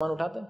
सामान उठाते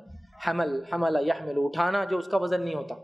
हमल, हमला यहमिल, उठाना जो उसका वज़न नहीं होता।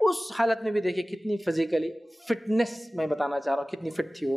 उस हालत में भी देखिए कितनी फिजिकली फिटनेस मैं बताना चाह रहा हूँ, कितनी फिट थी वो।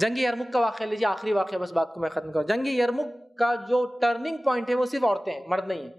जंगी यरमुक का वाक़ लीजिए, आखिरी वाक़ बस बात को मैं ख़त्म करूँ। जंगी यरमुक का जो टर्निंग पॉइंट है वो सिर्फ़ औरतें हैं, मर्द नहीं है।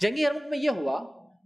जंगी यरमुक में ये हुआ,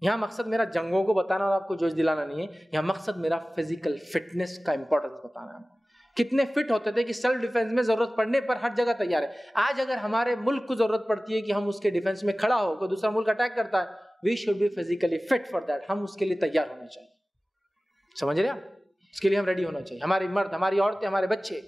यहाँ मकसद मेरा जंगों को बताना और आपको जोश दिलाना नहीं है, यहाँ मकसद मेरा फ़िज़िकल फिटनेस का इंपॉर्टेंस बताना है। कितने फिट होते थे कि सेल्फ डिफेंस में ज़रूरत पड़ने पर हर जगह तैयार है। आज अगर हमारे मुल्क को ज़रूरत पड़ती है कि हम उसके डिफेंस में खड़ा हो, कोई दूसरा मुल्क अटैक करता है we should be physically fit for that हम उसके लिए तैयार होना चाहिए। समझ रहे आप? इसके लिए हम रेडी होना चाहिए। हमारे मर्द, हमारी औरतें, हमारे बच्चे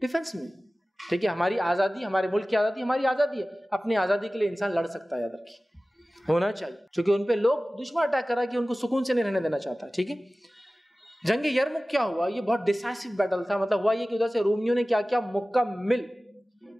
डिफेंस में। ठीक है, हमारी आज़ादी, हमारे मुल्क की आज़ादी, हमारी आज़ादी है। अपनी आज़ादी के लिए इंसान लड़ सकता है, याद रखिए। होना चाहिए। क्योंकि उन पर लोग दुश्मन अटैक करा कि उनको सुकून से नहीं रहने देना चाहता। ठीक है? जंग यरमुक क्या हुआ? ये बहुत डिसाइसिव बैटल था। मतलब हुआ ये कि उधर से रोमियो ने क्या किया? मुक्का मिल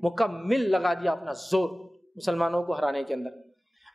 मुक्का मिल लगा दिया अपना ज़ोर मुसलमानों को हराने के अंदर।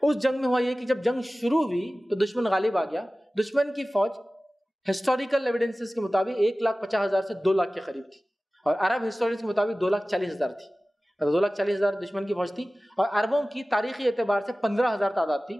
उस जंग में हुआ ये कि जब जंग शुरू हुई तो दुश्मन गालिब आ गया। दुश्मन की फौज हिस्टोरिकल एविडेंसेस के मुताबिक एक लाख पचास हज़ार से दो लाख के करीब थी। और अरब हिस्टोरियंस के मुताबिक दो लाख चालीस हज़ार थी। तो दो लाख चालीस हज़ार दुश्मन की फौज थी। और अरबों की तारीखी एतबार से पंद्रह हज़ार तादाद थी।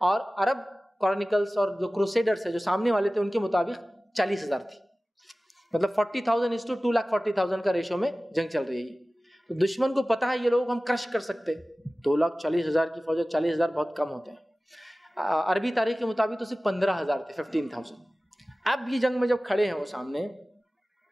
और अरब क्रॉनिकल्स और जो क्रूसेडर्स है, जो सामने वाले थे, उनके मुताबिक चालीस हज़ार थी। मतलब forty thousand is to two lakh forty thousand का रेशो में जंग चल रही है तो दुश्मन को पता है ये लोग हम क्रश कर सकते दो लाख चालीस हज़ार की फौज चालीस हज़ार बहुत कम होते हैं। अरबी तारीख के मुताबिक तो सिर्फ़ पंद्रह हज़ार थे फिफ्टीन थाउज़ेंड अब ये जंग में जब खड़े हैं वो सामने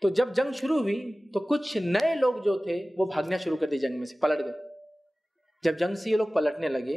तो जब जंग शुरू हुई तो कुछ नए लोग जो थे, वो भागना शुरू कर दिए जंग में से, पलट गए। जब जंग से ये लोग पलटने लगे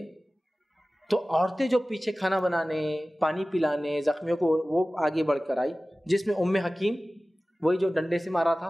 तो औरतें जो पीछे खाना बनाने, पानी पिलाने, जख्मियों को वो आगे बढ़कर आई, जिसमें उम्म हकीम, वही जो डंडे से मारा था,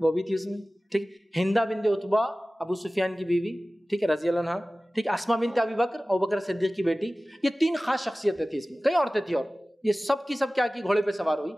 वो भी थी उसमें, ठीक? हिंदा बिंद उतबा, अबू सुफियान की बीवी, ठीक है रज़ी अल्लाह ठीक असमा बिनते अबी बकर और बकर सिद्दीक की बेटी, ये तीन खास शख्सियतें थी इसमें, कई औरतें थी और, ये सब की सब क्या की, घोड़े पे सवार हुई,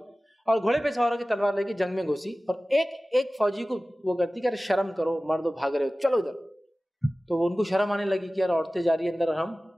और घोड़े पे सवार होकर तलवार लेके जंग में घुसी, और एक एक फौजी को वो करती कि अरे शर्म करो, मर्दो भाग रहे हो, चलो इधर। तो वो उनको शर्म आने लगी कि यार औरतें जा रही है अंदर हम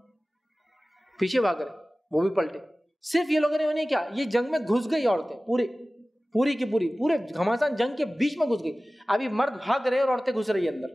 पीछे भाग रहे, वो भी पलटे। सिर्फ़ ये लोगों ने उन्हें क्या, ये जंग में घुस गई औरतें, पूरी पूरी की पूरी, पूरे घमासान जंग के बीच में घुस गई। अभी मर्द भाग रहे और औरतें घुस रही है अंदर।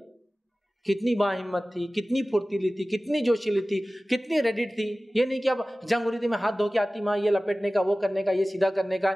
कितनी बाहिम्मत थी, कितनी फुर्तीली थी, कितनी जोशीली थी, कितनी रेडिट थी। ये नहीं कि अब जंग हो रही थी, मैं हाथ धो के आती माँ, ये लपेटने का, वो करने का, ये सीधा करने का।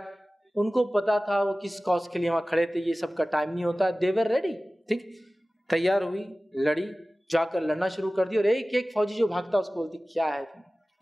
उनको पता था वो किस कॉज के लिए वहाँ खड़े थे, ये सब का टाइम नहीं होता। देवर रेडी ठीक? तैयार हुई, लड़ी, जाकर लड़ना शुरू कर दी और एक एक फौजी जो भागता, उसको बोलती, क्या है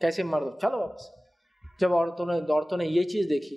कैसे मर दो? चलो वापस। जब औरतों ने औरतों ने ये चीज़ देखी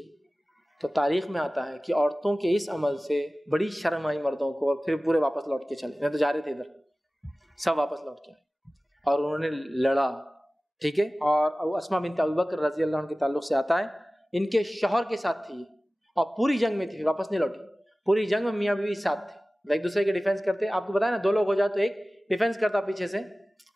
तो तारीख में आता है कि औरतों के इस अमल से बड़ी शर्म आई मर्दों को और फिर पूरे वापस लौट के चले। नहीं तो जा रहे थे इधर। सब वापस लौट के और उन्होंने लड़ा, ठीक है? और असमा बिन तबकर रज़ी अल्लाह के ताल्लुक से आता है, इनके शोहर के साथ थी और पूरी जंग में थी वापस नहीं लौटी। पूरी जंग में मियाँ बीवी साथ थे। एक दूसरे के डिफेंस करते, आपको बताया ना, दो लोग हो जाए तो एक डिफेंस करता पीछे से,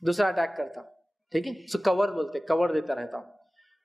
दूसरा अटैक करता। ठीक है? सो कवर बोलते कवर देता रहता हूँ।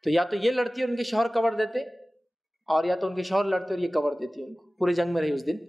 तो या तो ये लड़ती है उनके शोहर कवर देते, और या तो उनके शोहर लड़ते और ये कवर देती है उनको। पूरे जंग में रही उस दिन।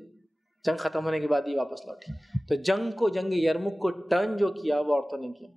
जंग खत्म होने के बाद ही वापस लौटी। तो जंग को, जंग यरमुख को टर्न जो किया, वो औरतों ने किया।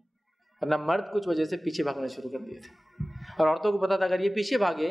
वरना मर्द कुछ वजह से पीछे भागना शुरू कर दिए थे। और औरतों को पता था, अगर ये पीछे भागे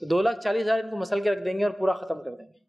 तो दो लाख चालीस हज़ार इनको मसल के रख देंगे और पूरा खत्म कर देंगे।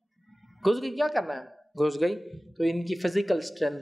घुस गई, क्या करना है? घुस गई। तो इनकी physical strength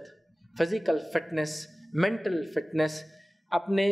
physical fitness mental fitness अपने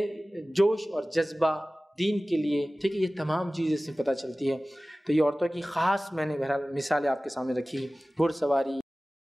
जोश और जज्बा दीन के लिए। ठीक है, ये तमाम चीज़ें इससे पता चलती है। तो ये औरतों की ख़ास मैंने बहरहाल मिसालें आपके सामने रखी घुड़सवारी